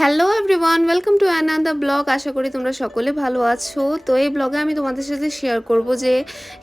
Hello everyone welcome to Ananda blog আশা করি তোমরা সকলে ভালো আছো। তো এই ব্লগে আমি তোমাদের সাথে শেয়ার করব যে,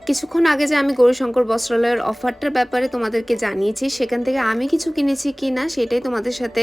কিছুক্ষণ আগে যে আমি গৌরীশঙ্কর বস্ত্রালয়ের অফারটার ব্যাপারে তোমাদেরকে জানিয়েছি, সেখান থেকে আমি কিছু কিনেছি কি না, সেটাই তোমাদের সাথে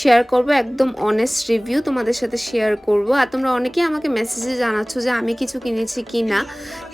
শেয়ার করব। একদম অনেস্ট রিভিউ তোমাদের সাথে শেয়ার করব। আর তোমরা অনেকেই আমাকে মেসেজে জানাচ্ছ যে, আমি কিছু কিনেছি কি না।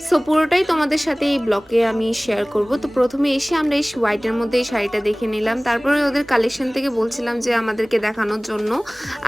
সো পুরোটাই তোমাদের সাথে এই ব্লগে আমি শেয়ার করব। তো প্রথমে এসে আমরা এই হোয়াইটের মধ্যে এই শাড়িটা দেখে নিলাম। তারপরে ওদের কালেকশন থেকে বলছিলাম যে, আমাদেরকে দেখানোর জন্য।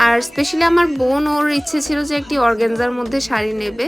আর স্পেশালি আমার বোন, ওর ইচ্ছে ছিল যে একটি অর্গেনজার মধ্যে শাড়ি নেবে।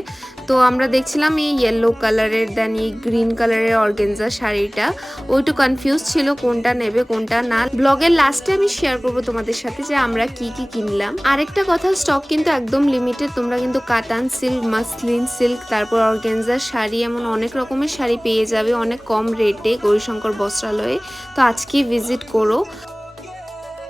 তো আমরা দেখছিলাম এই ইয়েলো কালারের দেন এই গ্রিন কালারের অর্গেনজা শাড়িটা। ও একটু কনফিউজ ছিল কোনটা নেবে, কোনটা না। ব্লগের লাস্টে আমি শেয়ার করব তোমাদের সাথে যে আমরা কি কি কিনলাম। আরেকটা কথা স্টক কিন্তু একদম লিমিটেড তোমরা কিন্তু কাতান সিল্ক মাসলিন সিল্ক তারপর অর্গেনজার শাড়ি, এমন অনেক রকমের শাড়ি পেয়ে যাবে অনেক কম রেটে গৌরীশঙ্কর বস্ত্রালয়ে। তো আজকেই ভিজিট করো।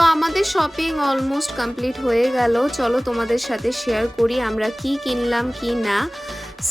সো আমাদের শপিং অলমোস্ট কমপ্লিট হয়ে গেল। চলো তোমাদের সাথে শেয়ার করি আমরা কি কিনলাম, কি না।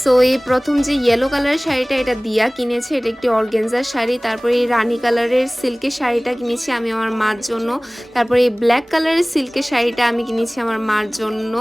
সো এই প্রথম যে ইয়েলো কালারের শাড়িটা এটা দিয়া কিনেছে, এটা একটি অর্গেনজার শাড়ি। তারপরে এই রানী কালারের সিল্কের শাড়িটা কিনেছি আমি আমার মার জন্য। তারপরে এই ব্ল্যাক কালারের সিল্কের শাড়িটা আমি কিনেছি আমার মার জন্য।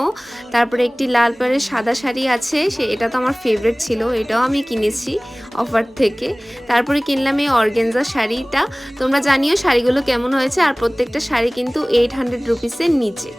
তারপরে একটি লাল পাড়ের সাদা শাড়ি আছে, সে, এটা তো আমার ফেভারিট ছিল, এটাও আমি কিনেছি। অফার থেকে। তারপরে কিনলাম এই অর্গেনজা শাড়িটা। তোমরা জানিও শাড়িগুলো কেমন হয়েছে আর প্রত্যেকটা শাড়ি কিন্তু এইট হান্ড্রেড রুপিসের নিচে।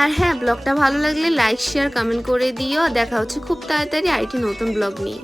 আর হ্যাঁ ব্লগটা ভালো লাগলে লাইক শেয়ার কমেন্ট করে দিও। দেখা হচ্ছে খুব তাড়াতাড়ি আরেকটি নতুন ব্লগ নিয়ে।